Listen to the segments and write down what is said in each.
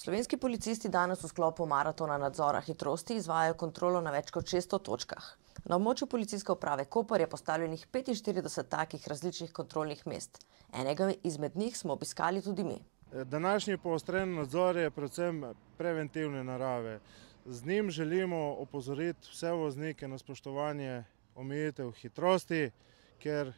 Slovenski policisti danes v sklopu maratona nadzora hitrosti izvajajo kontrolo na več kot 600 točkah. Na območju policijske uprave Koper je postavljenih 45 takih različnih kontrolnih mest. Enega izmed njih smo obiskali tudi mi. Današnji poostren nadzor je predvsem preventivne narave. Z njim želimo opozoriti vse voznike na spoštovanje omejitev hitrosti, ker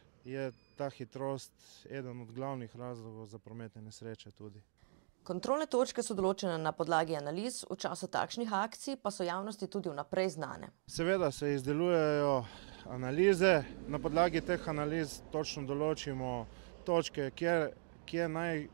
je ta hitrost eden od glavnih razlogov za prometne nesreče tudi. Kontrolne točke so določene na podlagi analiz, v času takšnih akcij pa so javnosti tudi vnaprej znane. Seveda se izdelujejo analize, na podlagi teh analiz točno določimo točke, kjer, kje naj,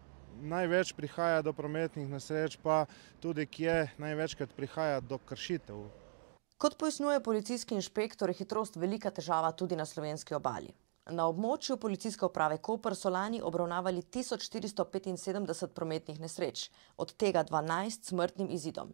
največ prihaja do prometnih nesreč, pa tudi kje največkrat prihaja do kršitev. Kot pojasnjuje policijski inšpektor, je hitrost velika težava tudi na slovenski obali. Na območju policijske uprave Koper so lani obravnavali tisoč štiristo petinsedemdeset prometnih nesreč, od tega dvanajst s smrtnim izidom.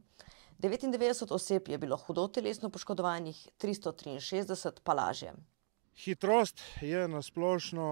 Devetindevetdeset oseb je bilo hudo telesno poškodovanih, tristo triinšestdeset pa lažje. Hitrost je na splošno,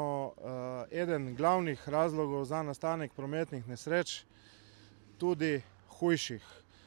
eden glavnih razlogov za nastanek prometnih nesreč, tudi hujših.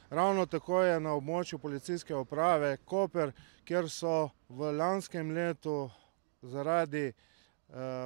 Ravno tako je na območju policijske uprave Koper, kjer so v lanskem letu zaradi,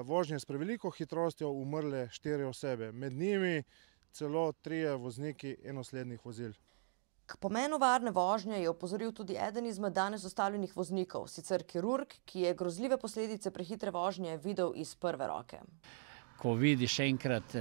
vožnje s preveliko hitrostjo umrle štiri osebe. Med njimi celo trije vozniki enoslednih vozil. K pomenu varne vožnje je opozoril tudi eden izmed danes ustavljenih voznikov, sicer kirurg, ki je grozljive posledice prehitre vožnje videl iz prve roke. Ko vidiš enkrat,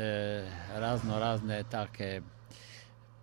raznorazne take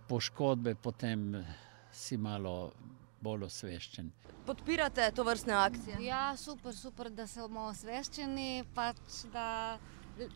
poškodbe, potem si malo bolj osveščen. Podpirate tovrstne akcije? Ja, super, super, da smo osveščeni, pač da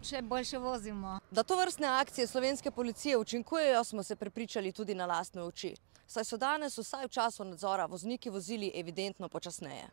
še boljše vozimo. Da tovrstne akcije slovenske policije učinkujejo, smo se prepričali tudi na lastne oči. Saj so danes vsaj v času nadzora vozniki vozili evidentno počasneje.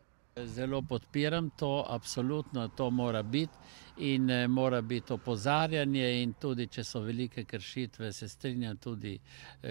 Zelo podpiram to, absolutno to mora biti. In, mora biti opozarjanje in tudi če so velike kršitve, se strinjam, tudi,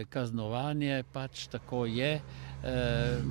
kaznovanje, pač tako je.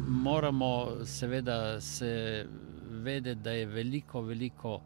moramo seveda se vedeti, da je veliko, veliko,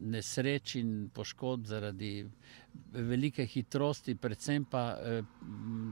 nesreč in poškodb zaradi velike hitrosti, predvsem pa,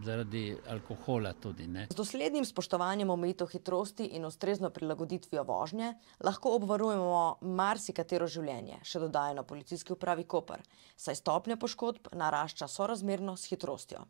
zaradi alkohola tudi, ne. Z doslednim spoštovanjem omejitev hitrosti in ustrezno prilagoditvijo vožnje lahko obvarujemo marsikatero življenje, še dodajajo na Policijski upravi Koper. Saj stopnja poškodb narašča sorazmerno s hitrostjo.